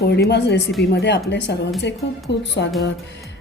पौर्णिमा पौर्णिमाज रेसिपीमध्ये आपले सर्वांचे खूप खूप स्वागत.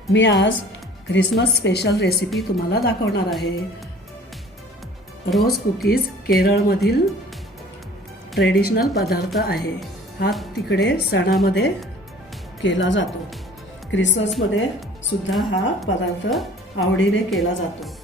मी आज ख्रिसमस स्पेशल रेसिपी तुम्हाला दाखवणार आहे. रोज कुकीज केरळमधील ट्रेडिशनल पदार्थ आहे. हा तिकडे सणामध्ये केला जातो. ख्रिसमसमध्ये सुद्धा हा पदार्थ आवडीने केला जातो.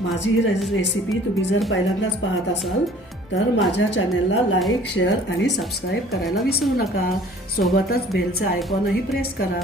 माझी ही रेसिपी तुम्ही जर पहिल्यांदाच पाहत असाल तर माझ्या चॅनलला लाईक शेअर आणि सबस्क्राईब करायला विसरू नका. सोबतच बेलचं आयकॉनही प्रेस करा.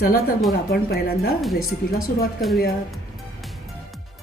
चला तर मग आपण पहिल्यांदा रेसिपीला सुरुवात करूया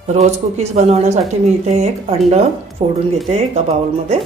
रोज कुकीज बनवण्यासाठी मी इथे एक अंड फोडून घेते एका बाउलमध्ये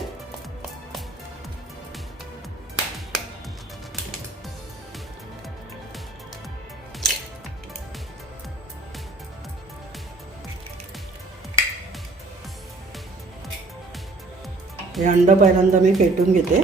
हे अंडं पहिल्यांदा मी फेटून घेते.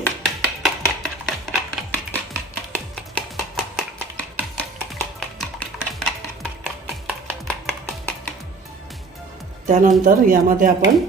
त्यानंतर यामध्ये आपण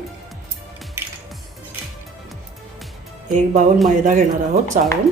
एक बाउल मैदा घेणार आहोत चाळून.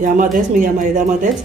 यामध्येच मी या मैद्यामध्येच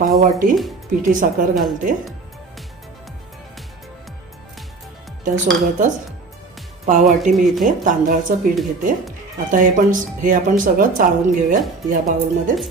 पाववाटी पिठी साखर घालते. त्यासोबतच पाववाटी मी इथे तांदळाचं पीठ घेते. आता हे पण हे आपण सगळं चाळून घेऊयात या बाउलमध्येच.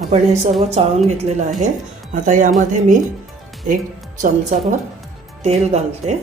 आपण हे सर्व चाळून घेतलेलं आहे. आता यामध्ये मी एक चमचाभर तेल घालते.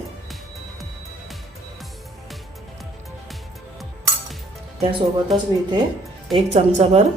त्यासोबतच मी इथे एक चमचाभर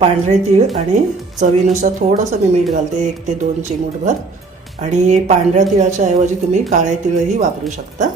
पांढरे तीळ आणि चवीनुसार थोडंसं मी मीठ घालते एक ते दोन चिमूटभर. आणि पांढऱ्या तिळाच्या ऐवजी तुम्ही काळे तिळही वापरू शकता.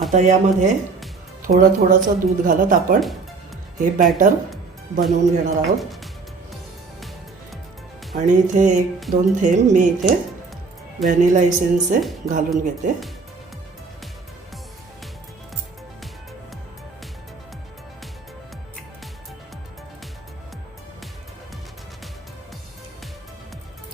आता यामध्ये थोडं थोडंसं दूध घालत आपण हे बॅटर बनवून घेणार आहोत. आणि इथे एक दोन थेंब मी इथे व्हॅनिला इसेन्सचे घालून घेते.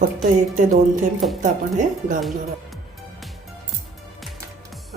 फक्त एक ते दोन थेंब फक्त आपण हे घालणार आहोत.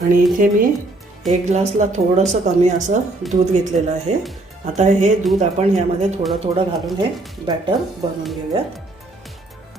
आणि इथे मी एक ग्लासला थोडंसं कमी असं दूध घेतलेलं आहे. आता हे दूध आपण यामध्ये थोडं थोडं घालून हे बॅटर बनवून घेऊयात.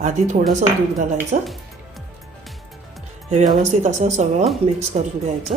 आधी थोडंसं दूध घालायचं. हे व्यवस्थित असं सगळं मिक्स करून घ्यायचं.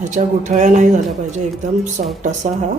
ह्याच्या गुठळ्या नाही झाल्या पाहिजे. एकदम सॉफ्ट असा हा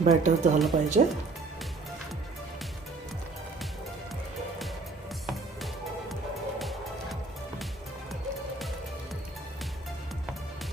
बॅटर झाला पाहिजे.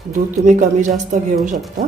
दूध तुम्ही कमी जास्त घेऊ शकता.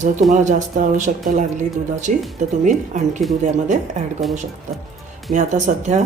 जर तुम्हाला जास्त आवश्यकता लागली दुधाची तर तुम्ही आणखी दूध यामध्ये ॲड करू शकता. मी आता सध्या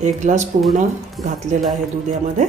एक ग्लास पूर्ण घातलेला आहे दूध यामध्ये.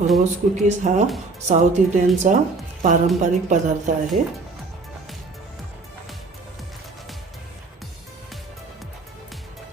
रोज कुकीज हा साऊथ इंडियनचा पारंपरिक पदार्थ आहे.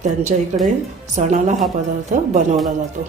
त्यांच्या इकडे सणाला हा पदार्थ बनवला जातो.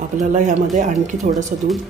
आपल्याला ह्यामध्ये आणखी थोडंसं दूध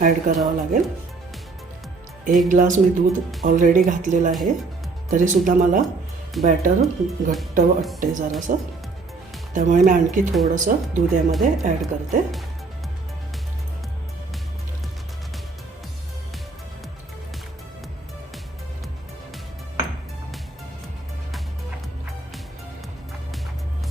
ॲड करावं लागेल. एक ग्लास मी दूध ऑलरेडी घातलेलं आहे. तरीसुद्धा मला बॅटर घट्ट वाटते जरासं. त्यामुळे मी आणखी थोडंसं दूध यामध्ये ॲड करते.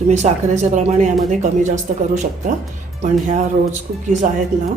तुम्ही साखरेचे प्रमाण यामध्ये कमी जास्त करू शकता पण ह्या रोज कुकीज आहेत ना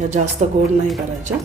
या जास्त गोड नाही करायच्या.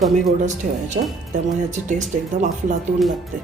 कमी गोडच ठेवायच्या. त्यामुळे याची टेस्ट एकदम अफलातून लागते.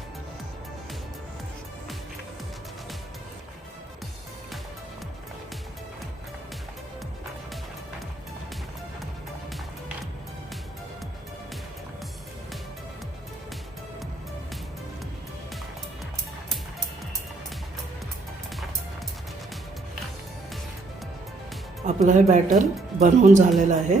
आपलं हे बॅटर बनवून झालेलं आहे.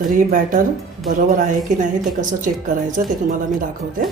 तरी बॅटर बरोबर आहे की नाही ते कसं चेक करायचं ते तुम्हाला मी दाखवते.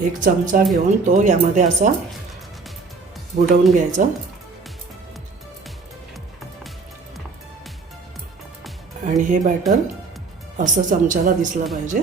एक चमचा घेऊन तो यामध्ये असा बुडवून घ्यायचा. आणि हे बॅटर असं चमच्याला दिसलं पाहिजे.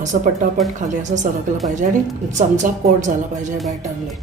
असं पटापट खाली असं सरकलं पाहिजे आणि चमचा कोट झाला पाहिजे बॅटरने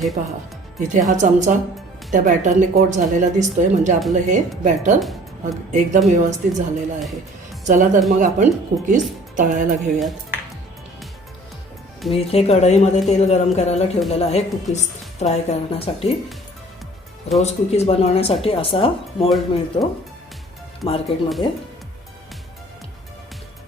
हे पहा. इथे हा चमचा त्या बॅटरने कोट झालेला दिसतो आहे म्हणजे आपलं हे बॅटर एकदम व्यवस्थित झालेलं आहे. चला तर मग आपण कुकीज तळायला घेऊयात. मी इथे कढईमध्ये तेल गरम करायला ठेवलेलं आहे कुकीज फ्राय करण्यासाठी. रोज कुकीज बनवण्यासाठी असा मोल्ड मिळतो मार्केटमध्ये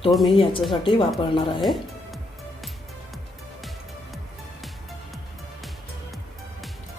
तो मी याच्यासाठी वापरणार आहे.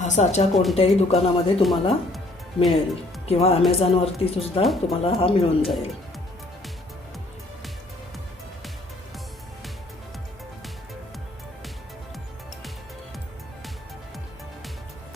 असाच्या कोणत्याही दुकानामध्ये तुम्हाला मिळेल. किंवा ॲमेझॉनवरती सुद्धा तुम्हाला हा मिळून जाईल.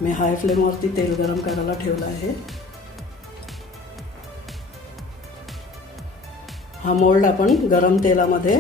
मी हाय फ्लेमवरती तेल गरम करायला ठेवलं आहे. हा मोल्ड आपण गरम तेलामध्ये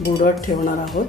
बुडवत ठेवणार आहोत.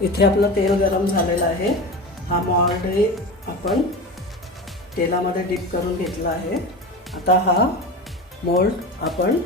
इथे आपलं तेल गरम झालेलं आहे. हा मॉर्डे आपण तेलामध्ये डीप करून घेतला आहे. आता हा मोल्ड आपण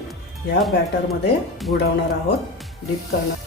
या बॅटरमध्ये बुडवणार आहोत. डीप करणार.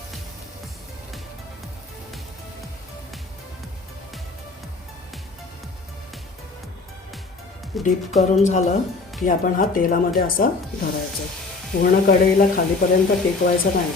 डीप करून झालं की आपण हा तेलामध्ये असा धरायचं. पूर्ण कढईला खालीपर्यंत टेकवायचं नाही.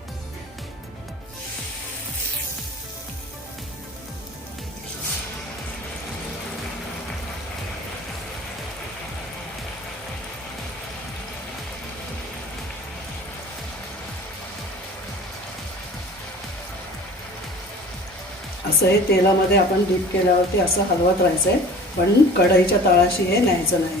असं हे तेलामध्ये आपण डीप केल्यावरती असं हलवत राहायचं आहे पण कढईच्या तळाशी हे न्यायचं नाही.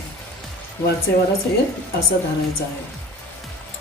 वरचेवरच हे असं धरायचं आहे.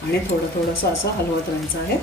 आणि थोडं थोडंसं असं हलवत राहायचं आहे.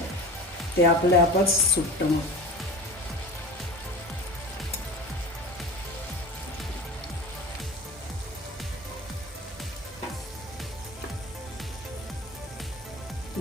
ते आपल्या आपच सुटतं मग.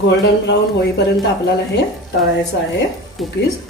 गोल्डन ब्राऊन होईपर्यंत आपल्याला हे तळायचं आहे कुकीज.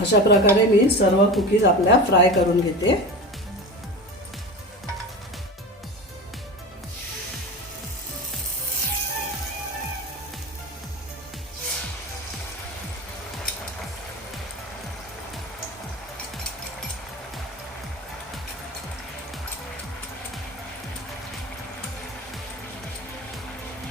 अशा प्रकारे मी सर्व कुकीज आपल्या फ्राय करून घेते.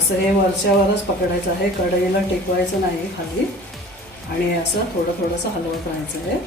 असं हे वरच्यावरच पकडायचं आहे कढईला टेकवायचं नाही खाली. आणि असं थोडं थोडंसं हलवत राहायचं आहे.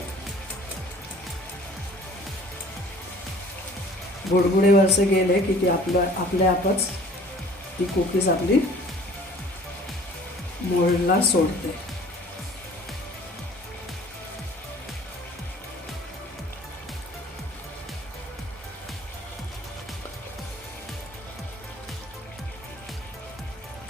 गुडगुडेवरचे गेले की ती आपलं आपल्या आपच ती कुकीज आपली मोडला सोडते.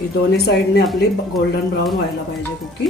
ही दोन्ही साईडने आपली गोल्डन ब्राऊन व्हायला पाहिजे कुकी.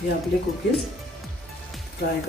ही आपली कुकीज फ्राय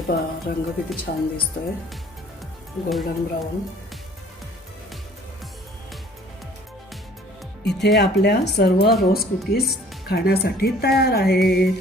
पहा, रंग किती छान दिसतोय. गोल्डन ब्राऊन इथे आपल्या सर्व रोज कुकीज खाण्यासाठी तयार आहेत.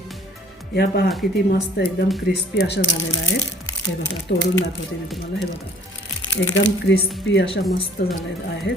या पहा किती मस्त एकदम क्रिस्पी अशा झालेल्या आहेत. हे बघा तोडून दाखवते मी तुम्हाला हे बघा. एकदम क्रिस्पी अशा मस्त झालेल्या आहेत.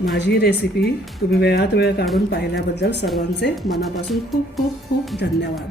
माझी रेसिपी तुम्ही वेळात वेळ काढून पाहिल्याबद्दल सर्वांचे मनापासून खूप खूप खूप धन्यवाद.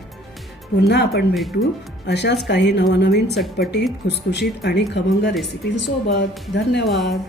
पुन्हा आपण भेटू अशाच काही नवनवीन चटपटीत खुसखुशीत आणि खमंग रेसिपींसोबत धन्यवाद.